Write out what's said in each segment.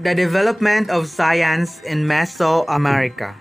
The development of science in Mesoamerica.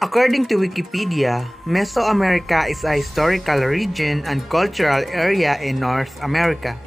According to Wikipedia, Mesoamerica is a historical region and cultural area in North America.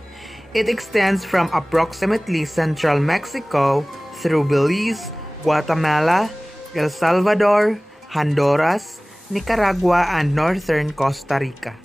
It extends from approximately central Mexico through Belize, Guatemala, El Salvador, Honduras, Nicaragua, and northern Costa Rica.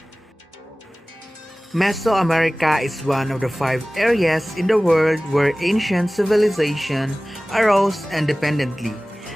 Mesoamerica is one of the five areas in the world where ancient civilization arose independently,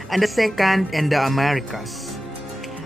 and the second in the Americas.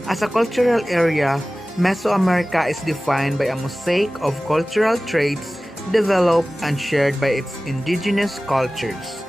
As a cultural area, Mesoamerica is defined by a mosaic of cultural traits developed and shared by its indigenous cultures.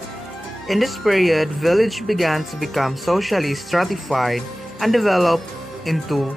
In this period, village began to become socially stratified and developed into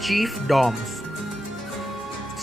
chiefdoms.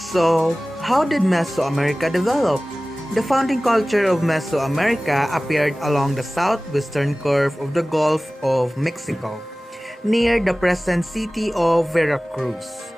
So, how did Mesoamerica develop? The founding culture of Mesoamerica appeared along the southwestern curve of the Gulf of Mexico, near the present city of Veracruz.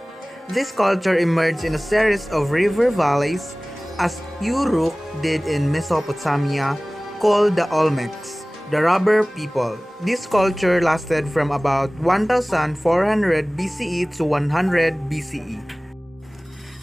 This culture emerged in a series of river valleys, as Uruk did in Mesopotamia, called the Olmecs, the rubber people. This culture lasted from about 1400 BCE to 100 BCE.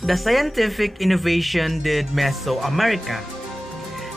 The scientific innovation did Mesoamerica.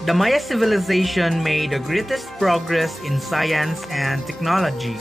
The Maya civilization made the greatest progress in science and technology.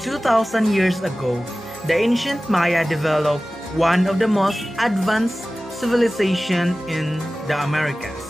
2000 years ago, the ancient Maya developed one of the most advanced civilization in the Americas.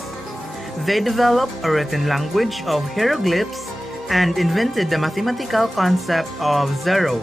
They developed a written language of hieroglyphs and invented the mathematical concept of zero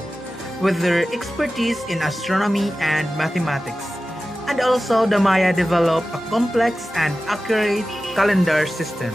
with their expertise in astronomy and mathematics and also the Maya developed a complex and accurate calendar system.